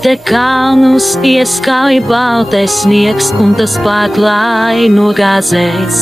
Te kalnus ieskauj baltais sniegs un tas pārklāj no gāzēs.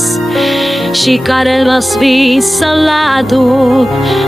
Šī karaļas visa lādu,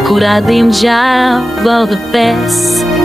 kurā diemžēl valda pēc.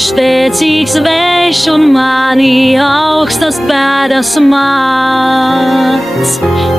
Pušpēcīgs vējš un manī augstas pēdas māts.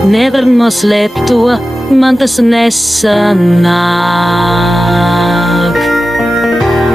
Nevar noslēpt to, man tas nesanāk.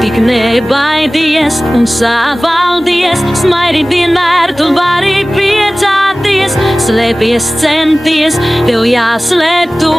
Tik nebaidies un savaldies, smaidi vienmēr tu vari priecāties, slēpies centies, tev jāslēp to,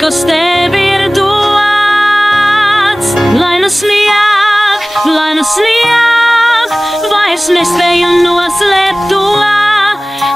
kas vairs nespēju noslēpt to,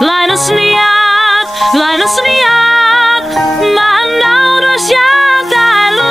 lai nu snieg, lai nu snieg, man droši jātēlā.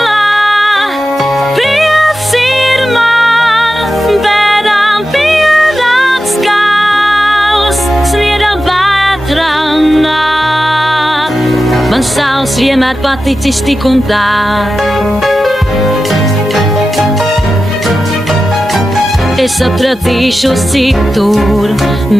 Prieks ir man, bēdām pierāds kaus, sniega vētranā. Man savs vienmēr paticis tik un tā. Es atradīšu citur,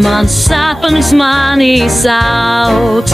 mans sapnis manī sauc,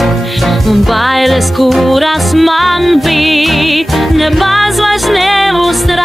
un bailes, kuras man bija, nemaz vairs neuztrauc.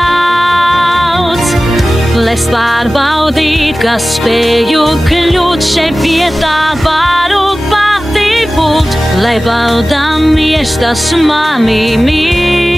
Lai es pārbaudītu, kas spēju kļūt šeit vietā, varu pati būt, lai baudāmies tas manī mīgs,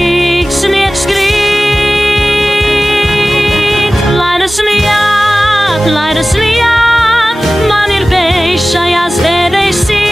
lai tas nijāt, man ir vējš šajās debesīs,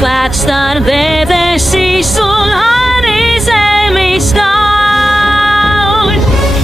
Spēks starp debesīs un arī zemes stāv.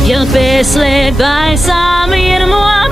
Ja pieslēg gaisā mirmo, pēc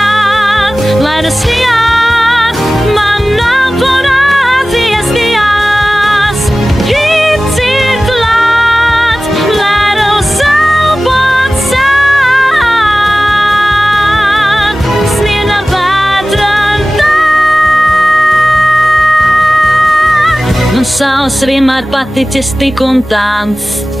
Un savs vienmēr paticis tik un tāds.